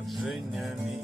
народження мій,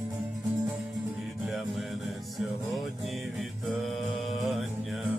і для мене сьогодні вітання.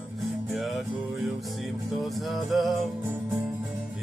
Дякую всім, хто згадав,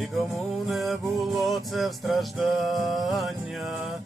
і кому не було це в страждання.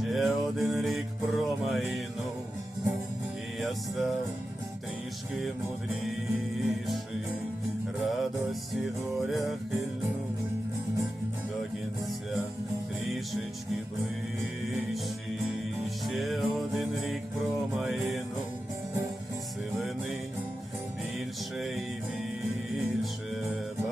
Ще один рік промайнув, і я став трішки мудріший,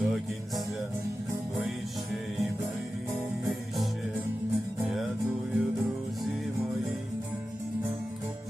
до кінця ближче і ближче, дякую, друзі мої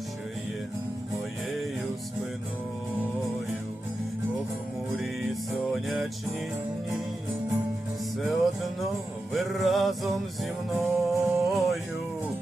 що є моєю спиною, похмурі сонячні дні, все одно ви разом зі мною,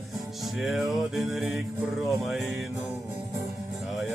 ще один рік промайнув, а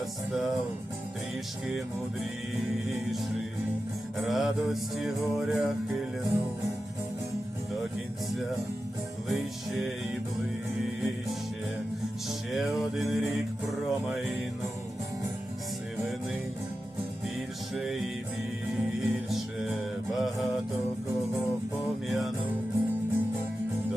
я став трішки мудріший, радості горя хильну до кінця ближче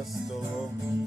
за столом.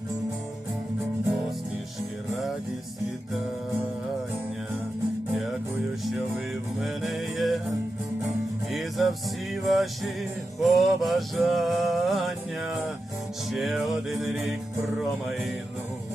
Посмішки, радість, вітання. Дякую, що ви в мене є, і за всі ваші побажання. Ще один рік промайнув,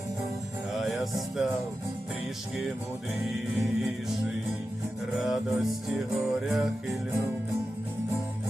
а я став трішки мудріший, радості горя хильнув.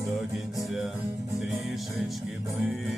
До кінця трішечки ближчий, ще